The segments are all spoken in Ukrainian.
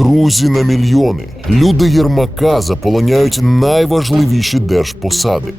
Друзі на мільйони. Люди Єрмака заполоняють найважливіші держпосади.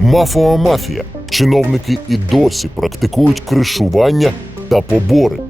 Мафова мафія. Чиновники і досі практикують кришування та побори.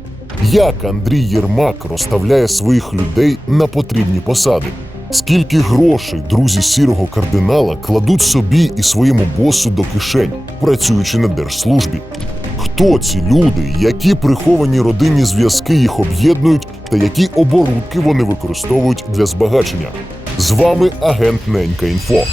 Як Андрій Єрмак розставляє своїх людей на потрібні посади? Скільки грошей друзі сірого кардинала кладуть собі і своєму босу до кишень, працюючи на держслужбі? Хто ці люди, які приховані родинні зв'язки їх об'єднують, та які оборудки вони використовують для збагачення? З вами агент Ненька Інфо.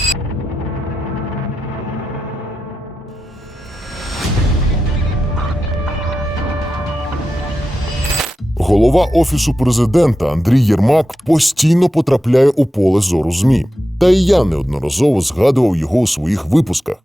Голова офісу президента Андрій Єрмак постійно потрапляє у поле зору ЗМІ. Та й я неодноразово згадував його у своїх випусках.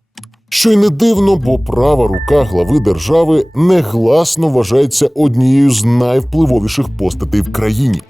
Що й не дивно, бо права рука глави держави негласно вважається однією з найвпливовіших постатей в країні.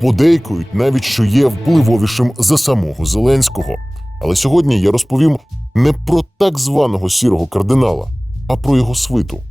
Подейкують навіть, що є впливовішим за самого Зеленського. Але сьогодні я розповім не про так званого сірого кардинала, а про його свиту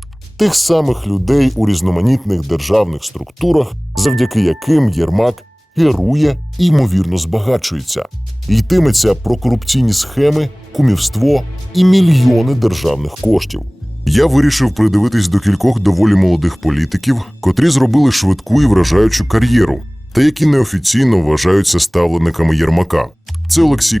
тих самих людей у різноманітних державних структурах, завдяки яким Єрмак керує і ймовірно збагачується. Йтиметься про корупційні схеми, кумівство і мільйони державних коштів. Я вирішив придивитись до кількох доволі молодих політиків, котрі зробили швидку і вражаючу кар'єру, та які неофіційно вважаються ставлениками Єрмака. Це Олексій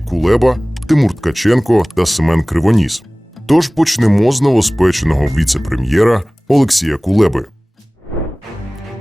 Кулеба, Тимур Ткаченко та Семен Кривоніс. Тож почнемо з новоспеченого віце-прем'єра Олексія Кулеби.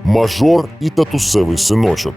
Мажор і татусевий синочок.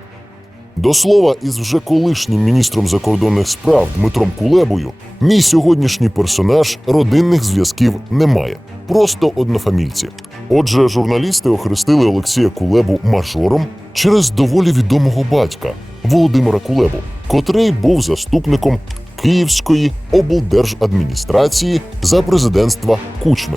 До слова, із вже колишнім міністром закордонних справ Дмитром Кулебою, мій сьогоднішній персонаж родинних зв'язків не має, просто однофамільці. Отже, журналісти охрестили Олексія Кулебу мажором через доволі відомого батька Володимира Кулебу, котрий був заступником Київської облдержадміністрації за президентства Кучми.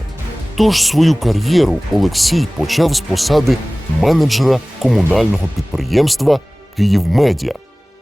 Тож свою кар'єру Олексій почав з посади менеджера комунального підприємства «Київмедіа»,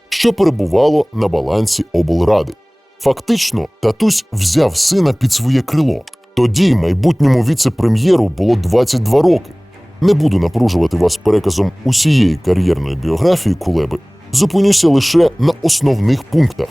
що перебувало на балансі облради. Фактично, татусь взяв сина під своє крило. Тоді майбутньому віце-прем'єру було 22 роки. Не буду напружувати вас переказом усієї кар'єрної біографії Кулеби, зупинюся лише на основних пунктах.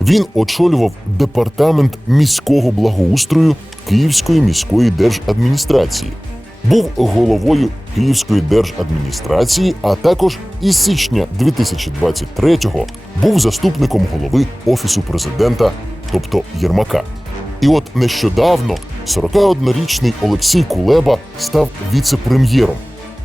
Він очолював департамент міського благоустрою Київської міської держадміністрації, був головою Київської держадміністрації, а також із січня 2023-го був заступником голови офісу президента, тобто Єрмака. І от нещодавно 41-річний Олексій Кулеба став віце-прем'єром.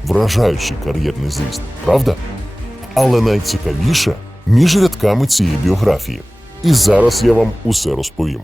Вражаючий кар'єрний зріст, правда? Але найцікавіше між рядками цієї біографії. І зараз я вам усе розповім.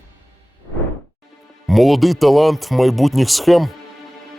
Молодий талант майбутніх схем.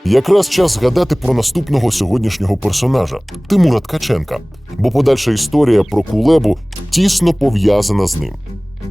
Якраз час згадати про наступного сьогоднішнього персонажа Тимура Ткаченка, бо подальша історія про Кулебу тісно пов'язана з ним.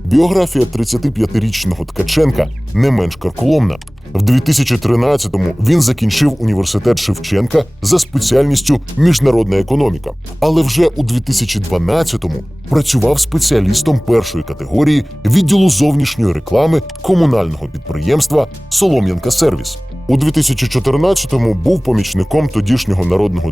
Біографія 35-річного Ткаченка не менш карколомна. В 2013-му він закінчив університет Шевченка за спеціальністю міжнародна економіка, але вже у 2012-му працював спеціалістом першої категорії відділу зовнішньої реклами комунального підприємства Солом'янка Сервіс. У 2014-му був помічником тодішнього народного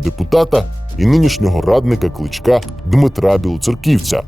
депутата і нинішнього радника кличка Дмитра Білоцерківця.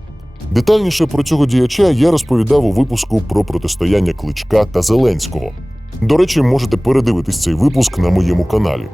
Детальніше про цього діяча я розповідав у випуску про протистояння кличка та Зеленського. До речі, можете передивитись цей випуск на моєму каналі.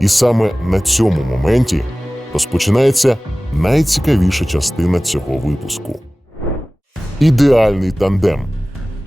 І саме на цьому моменті розпочинається найцікавіша частина цього випуску. Ідеальний тандем.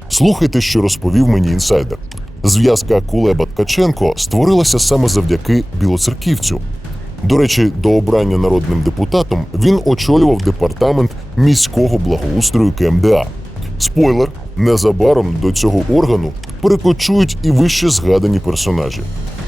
Слухайте, що розповів мені інсайдер. Зв'язка Кулеба Ткаченко створилася саме завдяки білоцерківцю. До речі, до обрання народним депутатом він очолював департамент міського благоустрою КМДА. Спойлер: незабаром до цього органу перекочують і вище згадані персонажі.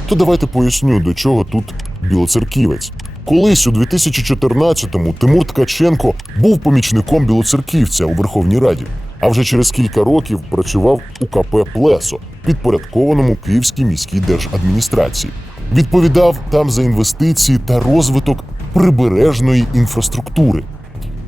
То давайте поясню, до чого тут білоцерківець. Колись у 2014-му Тимур Ткаченко був помічником білоцерківця у Верховній Раді, а вже через кілька років працював у КП Плесо, підпорядкованому Київській міській держадміністрації. Відповідав там за інвестиції та розвиток прибережної інфраструктури.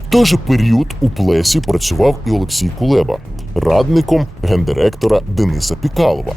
В той же період у Плесі працював і Олексій Кулеба, радником гендиректора Дениса Пікалова,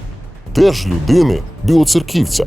теж людини білоцерківця.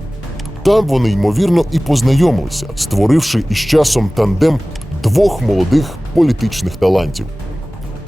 Там вони ймовірно і познайомилися, створивши із часом тандем двох молодих політичних талантів.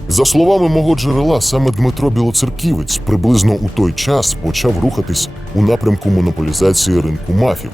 За словами мого джерела, саме Дмитро Білоцерківець приблизно у той час почав рухатись у напрямку монополізації ринку мафів.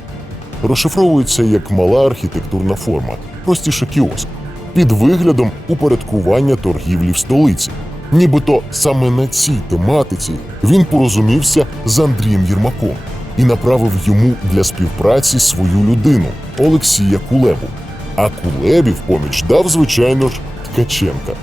Розшифровується як мала архітектурна форма, простіше кіоск, під виглядом упорядкування торгівлі в столиці. Нібито саме на цій тематиці він порозумівся з Андрієм Єрмаком і направив йому для співпраці свою людину Олексія Кулебу. А Кулебі в поміч дав, звичайно ж, Ткаченка.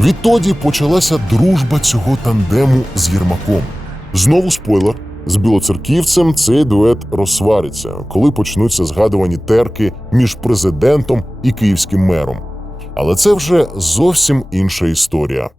Відтоді почалася дружба цього тандему з Єрмаком. Знову спойлер: з білоцерківцем цей дует розсвариться, коли почнуться згадувані терки між президентом і київським мером. Але це вже зовсім інша історія.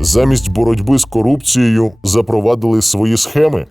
Замість боротьби з корупцією запровадили свої схеми.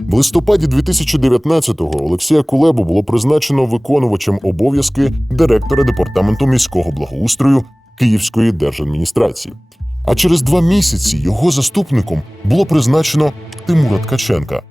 В листопаді 2019-го Олексія Кулебу було призначено виконувачем обов'язки директора департаменту міського благоустрою Київської держадміністрації. А через два місяці його заступником було призначено Тимура Ткаченка.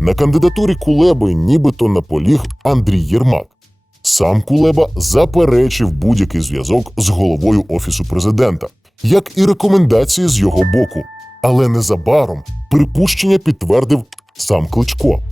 На кандидатурі Кулеби нібито наполіг Андрій Єрмак. Сам Кулеба заперечив будь-який зв'язок з головою офісу президента, як і рекомендації з його боку. Але незабаром припущення підтвердив сам Кличко.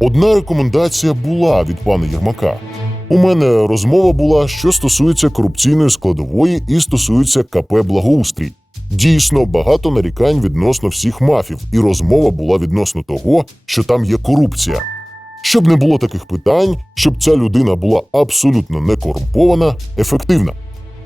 Одна рекомендація була від пана Єрмака. У мене розмова була, що стосується корупційної складової і стосується КП Благоустрій. Дійсно, багато нарікань відносно всіх мафів, і розмова була відносно того, що там є корупція. Щоб не було таких питань, щоб ця людина була абсолютно не корумпована, ефективна.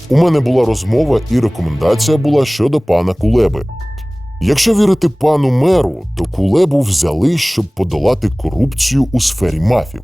У мене була розмова і рекомендація була щодо пана Кулеби. Якщо вірити пану меру, то Кулебу взяли, щоб подолати корупцію у сфері мафів.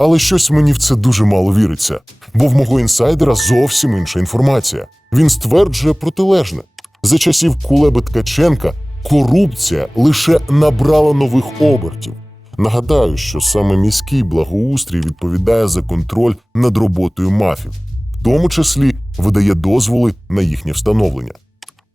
Але щось мені в це дуже мало віриться, бо в мого інсайдера зовсім інша інформація. Він стверджує протилежне. За часів Кулеби Ткаченка корупція лише набрала нових обертів. Нагадаю, що саме міський благоустрій відповідає за контроль над роботою мафів, в тому числі видає дозволи на їхнє встановлення.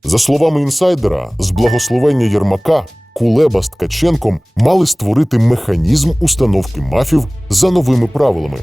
За словами інсайдера, з благословення Єрмака Кулеба з Ткаченком мали створити механізм установки мафів за новими правилами.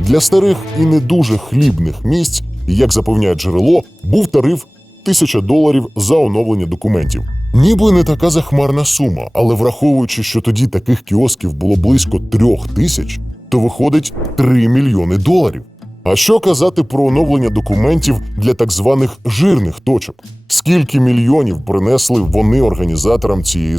Для старих і не дуже хлібних місць, як запевняє джерело, був тариф 1000 доларів за оновлення документів. Ніби не така захмарна сума, але враховуючи, що тоді таких кіосків було близько трьох тисяч, то виходить 3 мільйони доларів. А що казати про оновлення документів для так званих жирних точок? Скільки мільйонів принесли вони організаторам цієї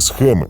схеми?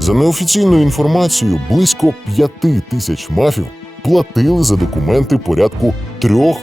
За неофіційною інформацією, близько 5 тисяч мафів платили за документи порядку 3-5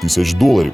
тисяч доларів.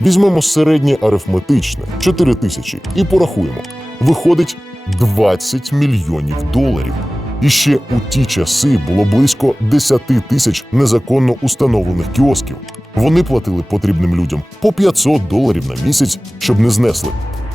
Візьмемо середнє арифметичне 4 тисячі і порахуємо. Виходить 20 мільйонів доларів. І ще у ті часи було близько 10 тисяч незаконно установлених кіосків. Вони платили потрібним людям по 500 доларів на місяць, щоб не знесли.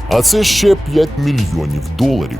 А це ще 5 мільйонів доларів.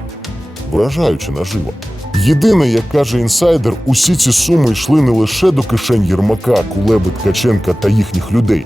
Вражаюче наживо. Єдине, як каже інсайдер, усі ці суми йшли не лише до кишень Єрмака, Кулеби Ткаченка та їхніх людей.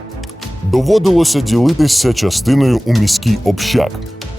Доводилося ділитися частиною у міський общак.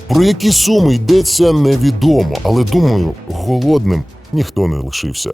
Про які суми йдеться, невідомо, але думаю, голодним ніхто не лишився.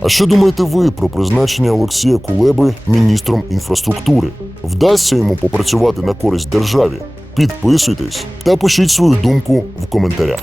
А що думаєте ви про призначення Олексія Кулеби міністром інфраструктури? Вдасться йому попрацювати на користь державі? Підписуйтесь та пишіть свою думку в коментарях.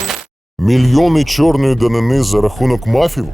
Мільйони чорної данини за рахунок мафів?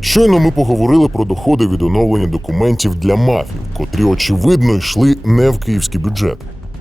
Щойно ми поговорили про доходи від оновлення документів для мафів, котрі очевидно йшли не в київський бюджет.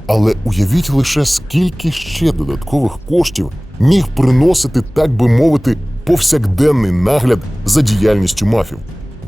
Але уявіть лише скільки ще додаткових коштів міг приносити, так би мовити, повсякденний нагляд за діяльністю мафів.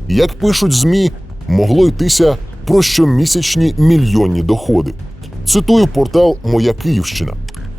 Як пишуть ЗМІ, могло йтися про щомісячні мільйонні доходи. Цитую портал Моя Київщина.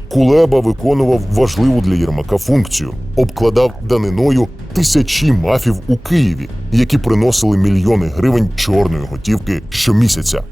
Кулеба виконував важливу для Єрмака функцію, обкладав даниною тисячі мафів у Києві, які приносили мільйони гривень чорної готівки щомісяця.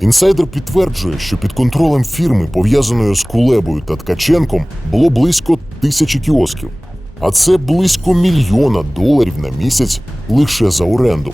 Інсайдер підтверджує, що під контролем фірми, пов'язаної з Кулебою та Ткаченком, було близько тисячі кіосків, а це близько мільйона доларів на місяць лише за оренду.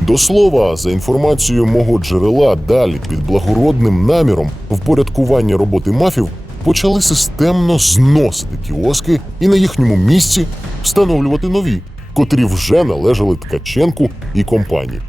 До слова, за інформацією мого джерела, далі під благородним наміром впорядкування роботи мафів почали системно зносити кіоски і на їхньому місці встановлювати нові, котрі вже належали Ткаченку і компанії.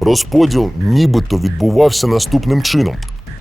Розподіл нібито відбувався наступним чином: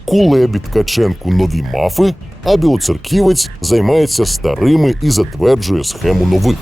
Кулебі Ткаченку нові мафи, а білоцерківець займається старими і затверджує схему нових.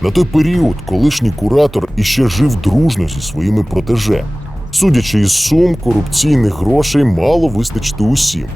На той період колишній куратор іще жив дружно зі своїми протеже. Судячи із сум, корупційних грошей мало вистачити усім.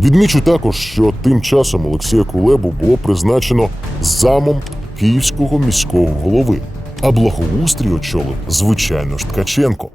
Відмічу також, що тим часом Олексія Кулебу було призначено замом київського міського голови, а благоустрій очолив, звичайно ж, Ткаченко.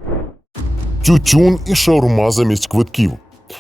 Тютюн і шаурма замість квитків.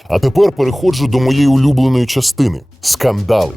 А тепер переходжу до моєї улюбленої частини скандали.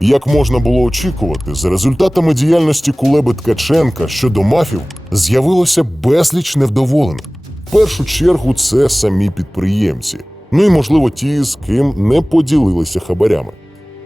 Як можна було очікувати, за результатами діяльності Кулеби Ткаченка щодо мафів з'явилося безліч невдоволених. В першу чергу це самі підприємці, ну і можливо ті, з ким не поділилися хабарями.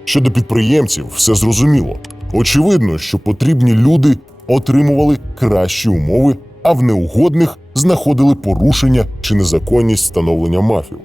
Щодо підприємців, все зрозуміло. Очевидно, що потрібні люди отримували кращі умови, а в неугодних знаходили порушення чи незаконність встановлення мафів.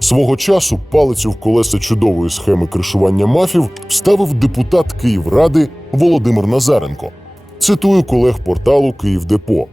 Свого часу палицю в колеса чудової схеми кришування мафів вставив депутат Київради Володимир Назаренко. Цитую колег порталу Київдепо.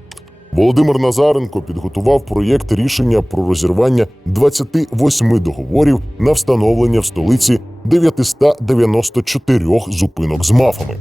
Володимир Назаренко підготував проєкт рішення про розірвання 28 договорів на встановлення в столиці 994 зупинок з мафами.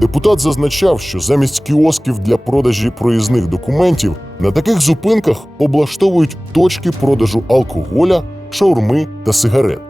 Депутат зазначав, що замість кіосків для продажі проїзних документів на таких зупинках облаштовують точки продажу алкоголя, шаурми та сигарет.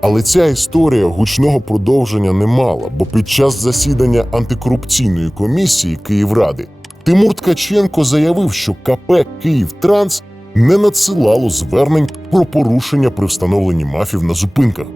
Але ця історія гучного продовження не мала, бо під час засідання антикорупційної комісії Київради Тимур Ткаченко заявив, що КП «Київтранс» не надсилало звернень про порушення при встановленні мафів на зупинках.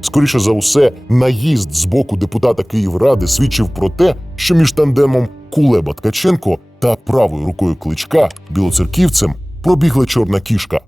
Скоріше за усе, наїзд з боку депутата Київради свідчив про те, що між тандемом Кулеба Ткаченко та правою рукою кличка білоцерківцем пробігла чорна кішка.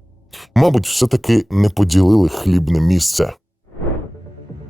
Мабуть, все-таки не поділили хлібне місце.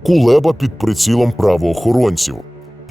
Кулеба під прицілом правоохоронців.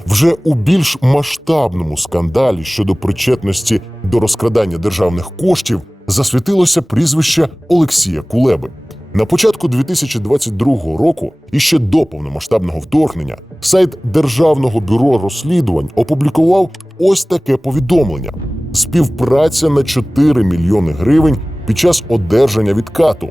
Вже у більш масштабному скандалі щодо причетності до розкрадання державних коштів засвітилося прізвище Олексія Кулеби. На початку 2022 року, і ще до повномасштабного вторгнення, сайт Державного бюро розслідувань опублікував ось таке повідомлення: співпраця на 4 мільйони гривень під час одержання відкату.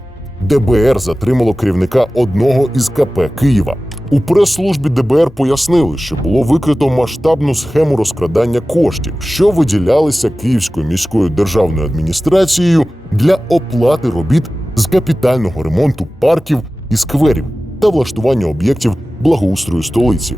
ДБР затримало керівника одного із КП Києва. У прес-службі ДБР пояснили, що було викрито масштабну схему розкрадання коштів, що виділялися Київською міською державною адміністрацією для оплати робіт з капітального ремонту парків і скверів та влаштування об'єктів благоустрою столиці.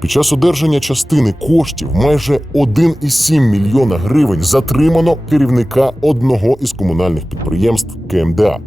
Під час одержання частини коштів майже 1,7 мільйона гривень затримано керівника одного із комунальних підприємств КМДА,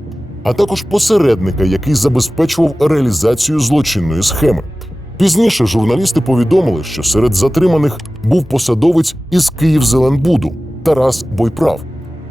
а також посередника, який забезпечував реалізацію злочинної схеми. Пізніше журналісти повідомили, що серед затриманих був посадовець із Київзеленбуду Тарас Бойправ.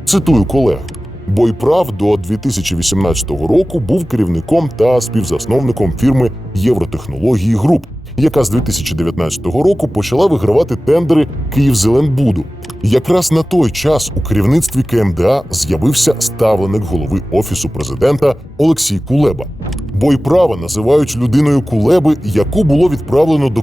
Цитую колег. Бойправ до 2018 року був керівником та співзасновником фірми Євротехнології Груп, яка з 2019 року почала вигравати тендери Київзеленбуду. Якраз на той час у керівництві КМДА з'явився ставленик голови офісу президента Олексій Кулеба. Бойправа називають людиною Кулеби, яку було відправлено до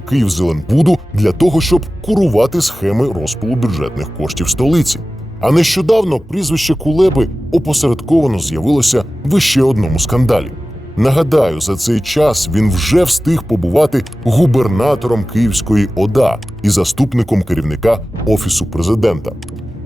Київзеленбуду для того, щоб курувати схеми розпилу бюджетних коштів столиці. А нещодавно прізвище Кулеби опосередковано з'явилося в іще одному скандалі. Нагадаю, за цей час він вже встиг побувати губернатором Київської ОДА і заступником керівника офісу президента.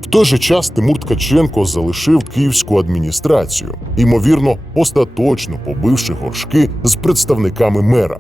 В той же час Тимур Ткаченко залишив київську адміністрацію, ймовірно, остаточно побивши горшки з представниками мера.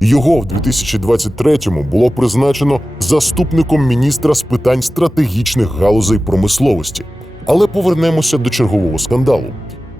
Його в 2023-му було призначено заступником міністра з питань стратегічних галузей промисловості. Але повернемося до чергового скандалу.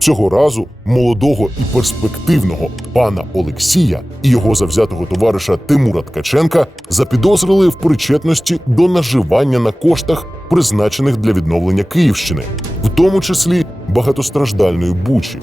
Цього разу молодого і перспективного пана Олексія і його завзятого товариша Тимура Ткаченка запідозрили в причетності до наживання на коштах, призначених для відновлення Київщини, в тому числі багатостраждальної Бучі.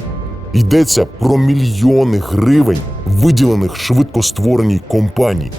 Йдеться про мільйони гривень, виділених швидкоствореній компанії.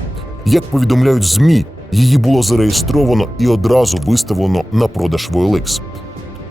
Як повідомляють ЗМІ, її було зареєстровано і одразу виставлено на продаж в OLX.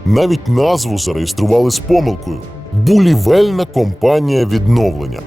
Навіть назву зареєстрували з помилкою Булівельна компанія відновлення.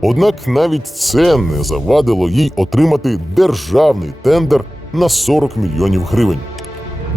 Однак навіть це не завадило їй отримати державний тендер на 40 мільйонів гривень.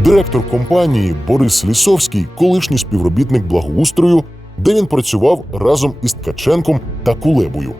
Директор компанії Борис Лісовський, колишній співробітник благоустрою, де він працював разом із Ткаченком та Кулебою.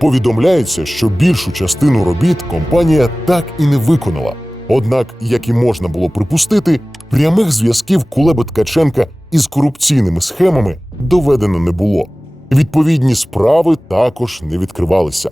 Повідомляється, що більшу частину робіт компанія так і не виконала. Однак, як і можна було припустити, прямих зв'язків Кулеби Ткаченка із корупційними схемами доведено не було. Відповідні справи також не відкривалися.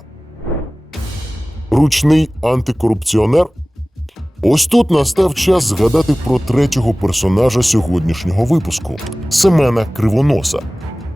Ручний антикорупціонер. Ось тут настав час згадати про третього персонажа сьогоднішнього випуску Семена Кривоноса.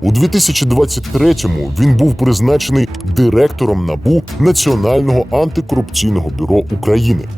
У 2023-му він був призначений директором НАБУ Національного антикорупційного бюро України.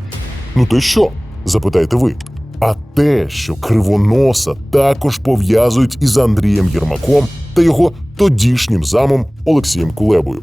Ну то й що? запитаєте ви. А те, що кривоноса також пов'язують із Андрієм Єрмаком та його тодішнім замом Олексієм Кулебою.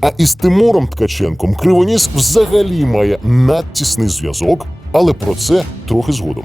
А із Тимуром Ткаченком Кривоніс взагалі має надтісний зв'язок, але про це трохи згодом.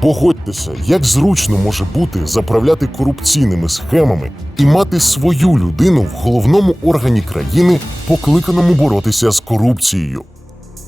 Погодьтеся, як зручно може бути заправляти корупційними схемами і мати свою людину в головному органі країни, покликаному боротися з корупцією.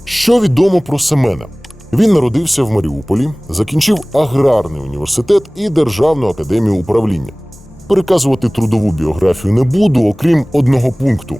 Що відомо про Семена? Він народився в Маріуполі, закінчив аграрний університет і Державну академію управління. Переказувати трудову біографію не буду, окрім одного пункту.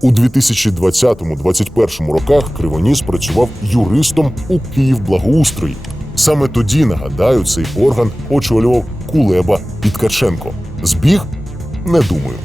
У 2020-2021 роках Кривоніс працював юристом у Київблагоустрої. Саме тоді, нагадаю, цей орган очолював Кулеба Підкаченко. Збіг? Не думаю.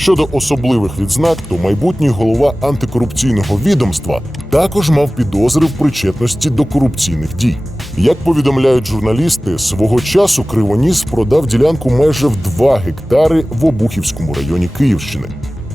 Щодо особливих відзнак, то майбутній голова антикорупційного відомства також мав підозри в причетності до корупційних дій. Як повідомляють журналісти, свого часу Кривоніс продав ділянку майже в 2 гектари в Обухівському районі Київщини.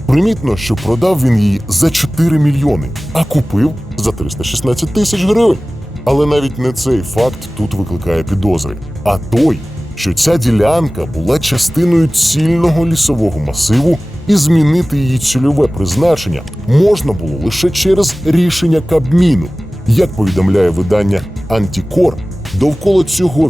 Примітно, що продав він її за 4 мільйони, а купив за 316 тисяч гривень. Але навіть не цей факт тут викликає підозри, а той, що ця ділянка була частиною цільного лісового масиву, і змінити її цільове призначення можна було лише через рішення Кабміну. Як повідомляє видання Антікор, довкола цього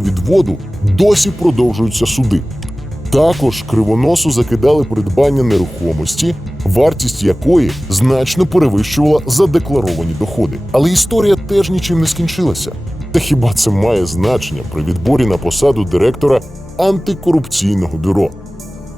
відводу досі продовжуються суди. Також кривоносу закидали придбання нерухомості, вартість якої значно перевищувала задекларовані доходи. Але історія теж нічим не скінчилася. Та хіба це має значення при відборі на посаду директора антикорупційного бюро?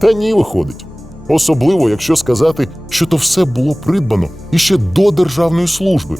Та ні, виходить. Особливо, якщо сказати, що то все було придбано іще до державної служби.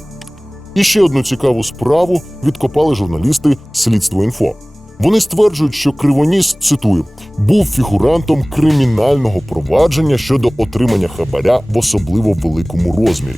І ще одну цікаву справу відкопали журналісти Слідство інфо. Вони стверджують, що Кривоніс, цитую, був фігурантом кримінального провадження щодо отримання хабаря в особливо великому розмірі.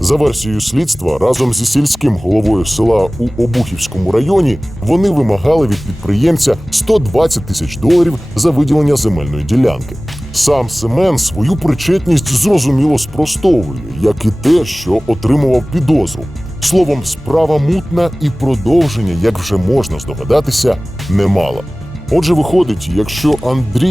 За версією слідства, разом зі сільським головою села у Обухівському районі вони вимагали від підприємця 120 тисяч доларів за виділення земельної ділянки. Сам Семен свою причетність зрозуміло спростовує, як і те, що отримував підозру. Словом, справа мутна і продовження, як вже можна здогадатися, немало. Отже, виходить, якщо Андрій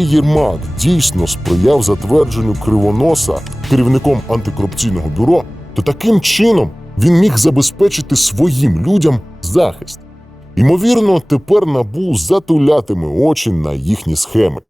Єрмак дійсно сприяв затвердженню кривоноса керівником антикорупційного бюро, то таким чином він міг забезпечити своїм людям захист. Ймовірно, тепер набу затулятиме очі на їхні схеми.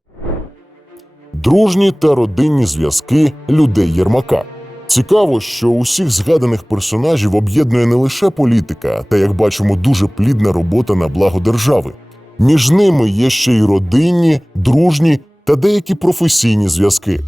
Дружні та родинні зв'язки людей Єрмака. Цікаво, що усіх згаданих персонажів об'єднує не лише політика, та як бачимо, дуже плідна робота на благо держави. Між ними є ще й родинні, дружні та деякі професійні зв'язки.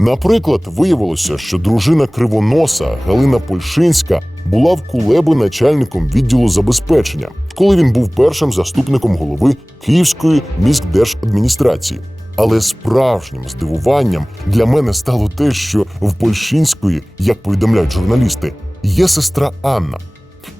Наприклад, виявилося, що дружина кривоноса Галина Польшинська була в Кулеби начальником відділу забезпечення, коли він був першим заступником голови Київської міськдержадміністрації. Але справжнім здивуванням для мене стало те, що в Польщинської, як повідомляють журналісти, є сестра Анна.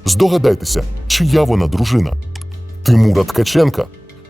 Здогадайтеся, чия вона дружина? Тимура Ткаченка.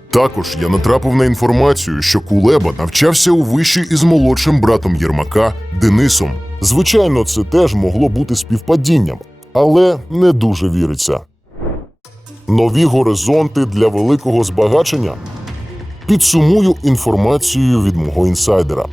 Також я натрапив на інформацію, що Кулеба навчався у виші із молодшим братом Єрмака Денисом. Звичайно, це теж могло бути співпадінням, але не дуже віриться. Нові горизонти для великого збагачення. Підсумую інформацію від мого інсайдера.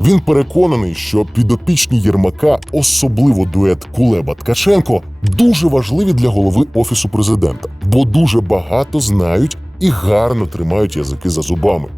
Він переконаний, що підопічні Єрмака, особливо дует Кулеба Ткаченко, дуже важливі для голови офісу президента, бо дуже багато знають і гарно тримають язики за зубами.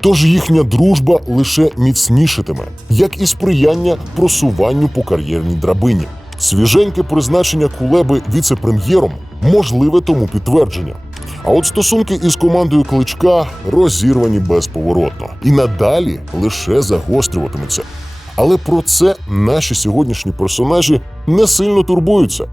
Тож їхня дружба лише міцнішатиме, як і сприяння просуванню по кар'єрній драбині. Свіженьке призначення Кулеби віце-прем'єром можливе тому підтвердження. А от стосунки із командою кличка розірвані безповоротно і надалі лише загострюватимуться. Але про це наші сьогоднішні персонажі не сильно турбуються.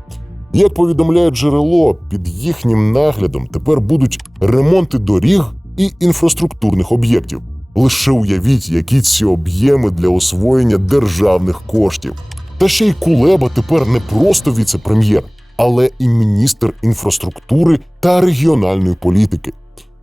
Як повідомляє джерело, під їхнім наглядом тепер будуть ремонти доріг і інфраструктурних об'єктів. Лише уявіть, які ці об'єми для освоєння державних коштів. Та ще й Кулеба тепер не просто віце-прем'єр, але і міністр інфраструктури та регіональної політики.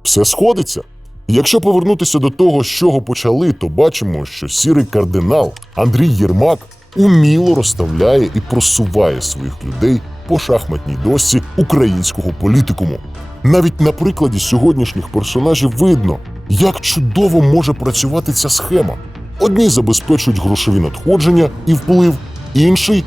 Все сходиться. Якщо повернутися до того, з чого почали, то бачимо, що сірий кардинал Андрій Єрмак уміло розставляє і просуває своїх людей по шахматній дошці українського політикуму. Навіть на прикладі сьогоднішніх персонажів видно, як чудово може працювати ця схема. Одні забезпечують грошові надходження і вплив, інший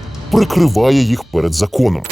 прикриває їх перед законом.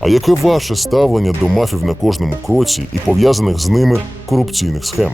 А яке ваше ставлення до мафів на кожному кроці і пов'язаних з ними корупційних схем?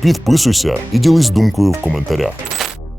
Підписуйся і ділись думкою в коментарях.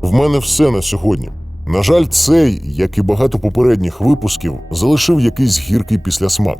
В мене все на сьогодні. На жаль, цей, як і багато попередніх випусків, залишив якийсь гіркий післясмак.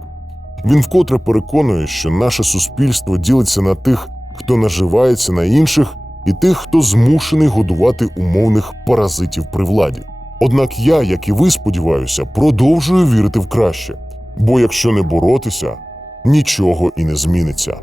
Він вкотре переконує, що наше суспільство ділиться на тих, хто наживається на інших, і тих, хто змушений годувати умовних паразитів при владі. Однак я, як і ви, сподіваюся, продовжую вірити в краще, бо якщо не боротися, нічого і не зміниться.